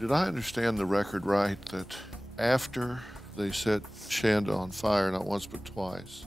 Did I understand the record right that after they set Shanda on fire, not once but twice,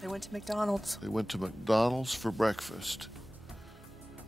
They went to McDonald's. they went to McDonald's for breakfast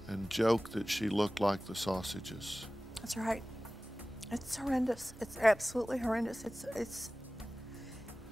and joked that she looked like the sausages? That's right. It's horrendous. It's absolutely horrendous. It's it's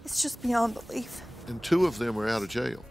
it's just beyond belief. And two of them are out of jail.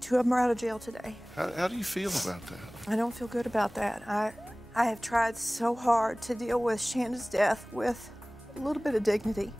Two of them are out of jail today. How, how do you feel about that? I don't feel good about that. I I have tried so hard to deal with Shanda's death with a little bit of dignity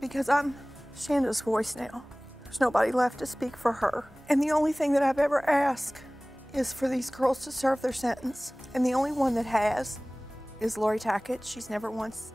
because I'm Shanda's voice now. There's nobody left to speak for her. And the only thing that I've ever asked is for these girls to serve their sentence. And the only one that has is Laurie Tackett. She's never once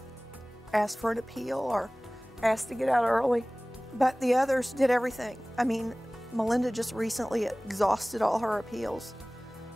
asked for an appeal or asked to get out early. But the others did everything. I mean, Melinda just recently exhausted all her appeals.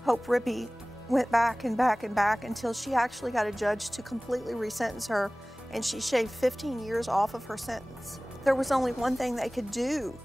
Hope Rippey went back and back and back until she actually got a judge to completely resentence her and she shaved 15 years off of her sentence. There was only one thing they could do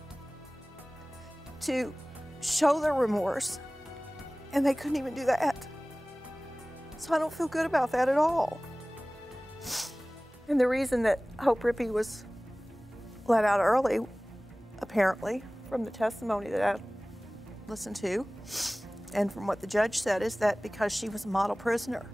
to show their remorse, and they couldn't even do that. So I don't feel good about that at all. And the reason that Hope Rippey was let out early, apparently, from the testimony that I listened to, and from what the judge said, is that because she was a model prisoner.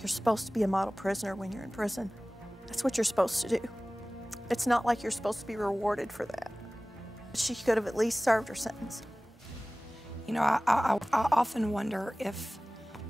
You're supposed to be a model prisoner when you're in prison. That's what you're supposed to do. It's not like you're supposed to be rewarded for that. She could have at least served her sentence. You know, I, I, I often wonder if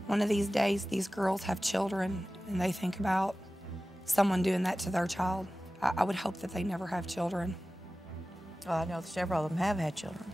one of these days these girls have children and they think about someone doing that to their child. I, I would hope that they never have children. Well, I know several of them have had children.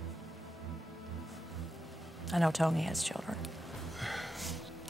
I know Toni has children.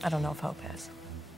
I don't know if Hope has.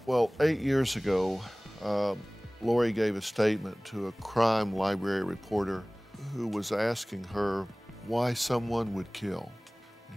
Well, eight years ago, um, Laurie gave a statement to a crime library reporter who was asking her why someone would kill.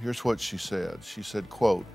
Here's what she said. She said, quote,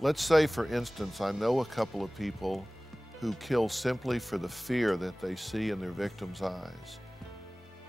let's say for instance, I know a couple of people who kill simply for the fear that they see in their victims' eyes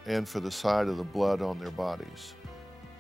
and for the sight of the blood on their bodies.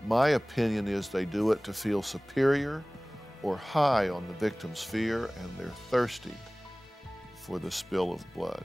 My opinion is they do it to feel superior or high on the victim's fear and they're thirsty for the spill of blood.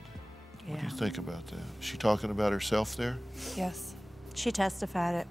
What do you think about that? Is she talking about herself there? Yes. She testified at,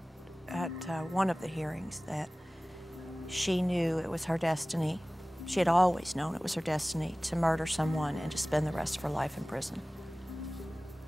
at uh, one of the hearings that she knew it was her destiny. She had always known it was her destiny to murder someone and to spend the rest of her life in prison.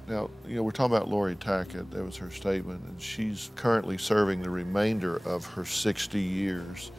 Now, you know, we're talking about Laurie Tackett. That was her statement, and she's currently serving the remainder of her 60 years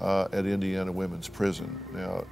uh, at Indiana Women's Prison. Now,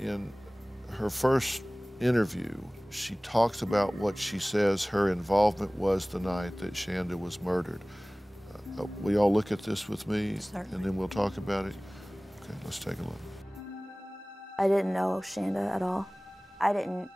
in her first interview, she talks about what she says her involvement was the night that Shanda was murdered. Uh, will y'all look at this with me, Certainly. and then we'll talk about it? Okay, let's take a look. I didn't know Shanda at all. I didn't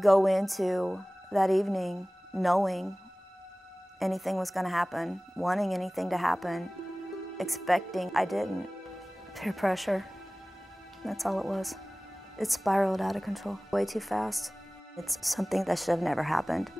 go into that evening knowing anything was going to happen, wanting anything to happen, expecting. I didn't. Peer pressure. That's all it was. It spiraled out of control way too fast. It's something that should have never happened.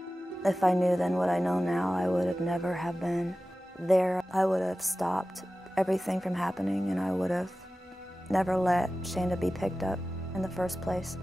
If I knew then what I know now, I would have never have been there. I would have stopped everything from happening and I would have never let Shanda be picked up in the first place.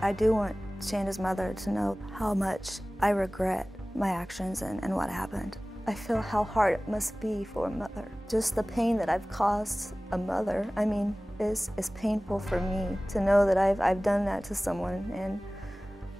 I do want Shanda's mother to know how much I regret my actions and, and what happened. I feel how hard it must be for a mother. Just the pain that I've caused a mother, I mean, is, is painful for me to know that I've, I've done that to someone and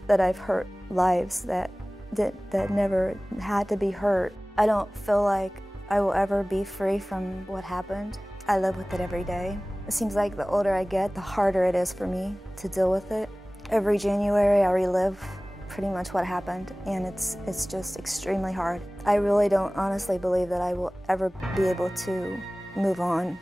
that I've hurt lives that, that, that never had to be hurt. I don't feel like I will ever be free from what happened. I live with it every day. It seems like the older I get, the harder it is for me to deal with it. Every January, I relive pretty much what happened, and it's, it's just extremely hard. I really don't honestly believe that I will ever be able to move on.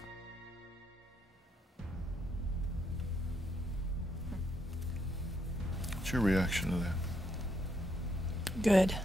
What's your reaction to that? Good.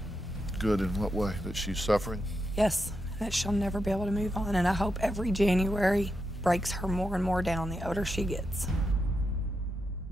Good in what way? That she's suffering? Yes. That she'll never be able to move on. And I hope every January breaks her more and more down the older she gets.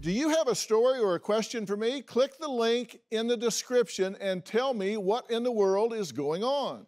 Do you have a story or a question for me? Click the link in the description and tell me what in the world is going on.